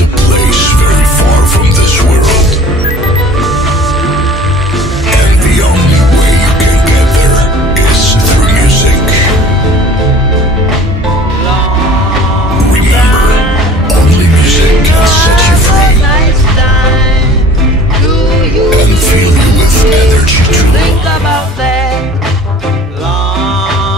a place very far from this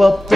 a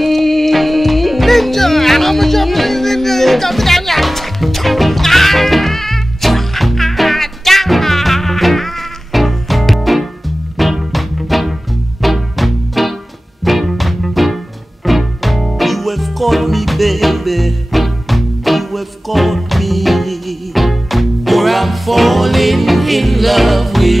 falling in love with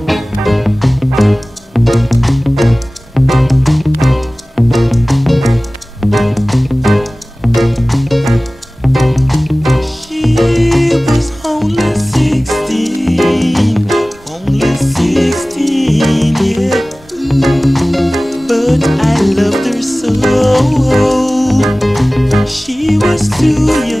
She was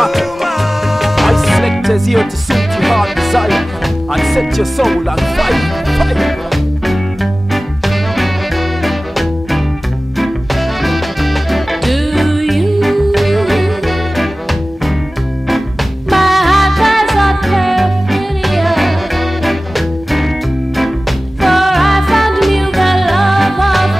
I select a here to suit your heart desire and set your soul on fire. fire.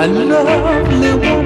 A lovely woman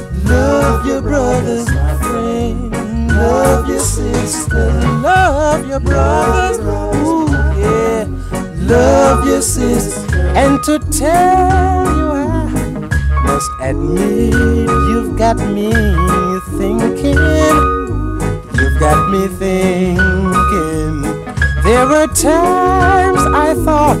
I thought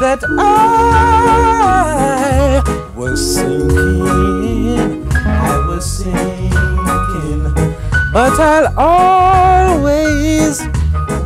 that I was sinking, I was sinking, but I'll always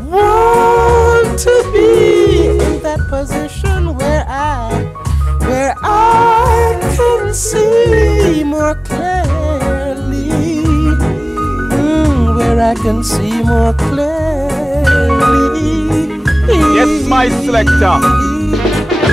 want to be in that position where I, where I can see more clearly, mm, where I can see more clearly. Yes, my selector.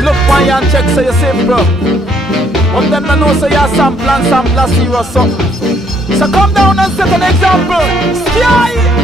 Look my and check so you simple. But them I know so you're sampling, sampling serious. So come down and set an example. Sky!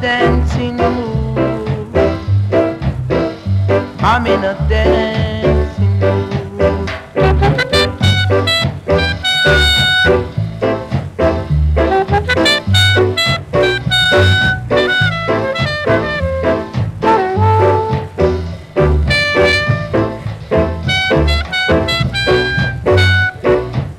Dancing mood. I'm in a dancing